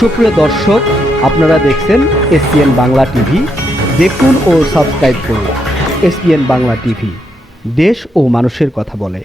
সুপ্রিয় দর্শক, আপনারা দেখছেন এসপিএন বাংলা টিভি। দেখুন ও সাবস্ক্রাইব করুন এসপিএন বাংলা টিভি। দেশ ও মানুষের কথা বলে।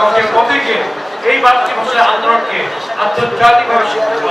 আমাদের পথে গিয়ে এই মাতৃভাষার আন্দোলনকে আন্তর্জাতিকভাবে স্বীকৃতি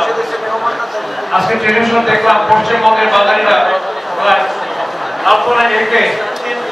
আজকে টেলিভিশন দেখলাম পশ্চিমবঙ্গের বাঙালিরা আলপনা এঁকে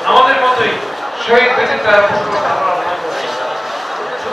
আমাদের মতোই শহীদ বেদিন তারা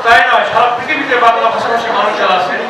তাই নয়, সারা পৃথিবীতে বাংলা ভাষাভাষী মানুষ যারা আছেন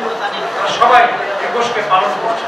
তারা সবাই একুশকে পালন করছে।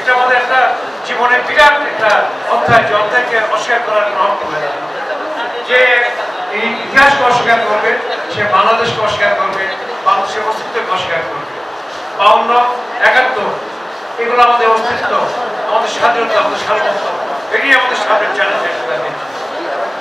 এটা আমাদের একটা জীবনের বিরাট একটা অধ্যায়, যে অধ্যায়কে অস্বীকার করার গ্রহণ করবে না। যে এই ইতিহাসকে অস্বীকার করবে সে বাংলাদেশকে অস্বীকার করবে বাংলাদেশের অস্তিত্বকে অস্বীকার করবে বাউন্ন, একাত্তর, এগুলো আমাদের অস্তিত্ব, আমাদের স্বাধীনতা, আমাদের সার্বভৌমত্ব। এটি আমাদের সামনের চ্যালেঞ্জ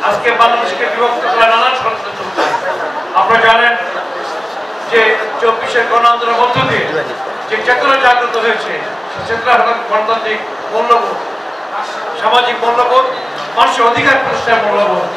আজকে বাংলাদেশকে বিভক্ত করা নানান ষড়যন্ত্র চলছে। আপনারা জানেন যে চব্বিশের গণ আন্দোলনের মধ্য দিয়ে যে চেতনা জাগ্রত হয়েছে চেতনা হল গণতান্ত্রিক মূল্যবোধ, সামাজিক মূল্যবোধ, মানুষের অধিকার প্রতিষ্ঠার মূল্যবোধ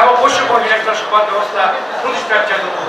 এবং বৈশ্যমহীন একটা সমাজ ব্যবস্থা প্রতিষ্ঠার চেতনা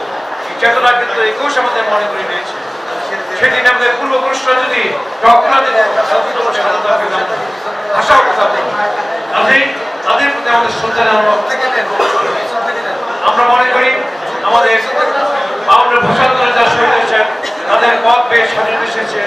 চেতনা কিন্তু একুশ আমাদের মনে করে নিয়েছে সেদিন আমাদের পূর্বপুরুষরা যদি। ভাষাও কথা বলতো তাদের প্রতি আমাদের শ্রদ্ধা আমরা মনে করি, আমাদের বাউন্ডের ভাষা আন্দোলনে যারা শহীদ হয়েছেন, তাদের পথ বেশ স্বাধীন এসেছে।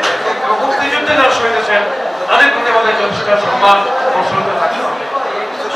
মুক্তিযুদ্ধে যারা শহীদ হয়েছেন, তাদের প্রতি আমাদের যথেষ্ট সম্মান ও শ্রদ্ধা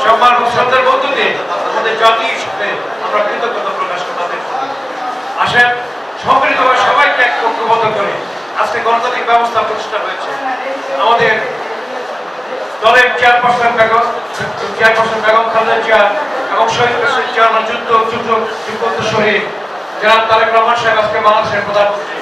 সম্মান ও শ্রদ্ধার মধ্য দিয়ে আমাদের জাতি সাথে আমরা কৃতজ্ঞতা প্রকাশ করি তাদের প্রতি। আসেন সম্মিলিতভাবে সবাইকে এক ঐক্যবদ্ধ করে আজকে গণতান্ত্রিক ব্যবস্থা প্রতিষ্ঠা হয়েছে। আমাদের দলের চেয়ারপারসন বেগম চেয়ারপারসন বেগম খালেদা জিয়া এবং শহীদ প্রেসিডেন্ট চেয়ারম্যান যুদ্ধ যুদ্ধ যুদ্ধ শহীদ জনাব তারেক রহমান সাহেব আজকে বাংলাদেশের প্রধানমন্ত্রী।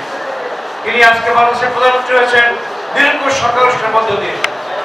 তিনি আজকে বাংলাদেশের প্রধানমন্ত্রী হয়েছেন নিরঙ্কুশ সরকার মধ্য দিয়ে।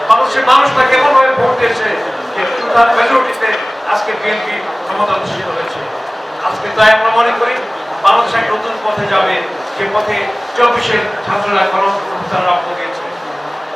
বাংলাদেশের মানুষ তাকে এমনভাবে ভোট দিয়েছে যে মেজরিটিতে আজকে বিএনপি ক্ষমতা অধিষ্ঠিত হয়েছে। আজকে তাই আমরা মনে করি, বাংলাদেশ এক নতুন পথে যাবে যে পথে চব্বিশের ছাত্ররা গণ অভ্যুত্থান রক্ত দিয়েছে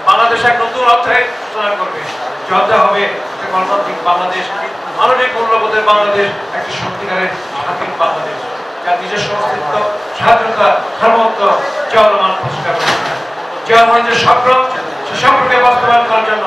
বাংলাদেশ এক নতুন অধ্যায় সূচনা করবে। যে অধ্যায় হবে গণতান্ত্রিক বাংলাদেশ, মানবিক মূল্যবোধের বাংলাদেশ, একটি সত্যিকারের স্বাধীন বাংলাদেশ, যার নিজস্ব অস্তিত্ব, স্বাধীনতা সার্বত্ব জলমান প্রতিষ্ঠা করেছে। জিয়াউর যে স্বপ্ন, সে স্বপ্নকে বাস্তবায়ন করার জন্য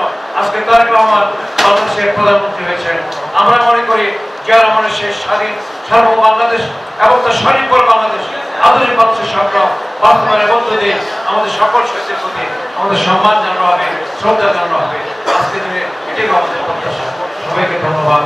আজকে তারেক রহমান বাংলাদেশের প্রধানমন্ত্রী হয়েছেন। আমরা মনে করি জিয়া সেই স্বাধীন সার্বভৌম বাংলাদেশ এবং তার স্বনির্ভর বাংলাদেশ আধুনিক বাংলাদেশের স্বপ্ন বাস্তবায়নের মধ্য দিয়ে আমাদের সকল শহীদের প্রতি আমাদের সম্মান জানানো হবে, শ্রদ্ধা জানানো হবে আজকে দিনে এটাই আমাদের প্রত্যাশা। সবাইকে ধন্যবাদ।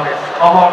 অমর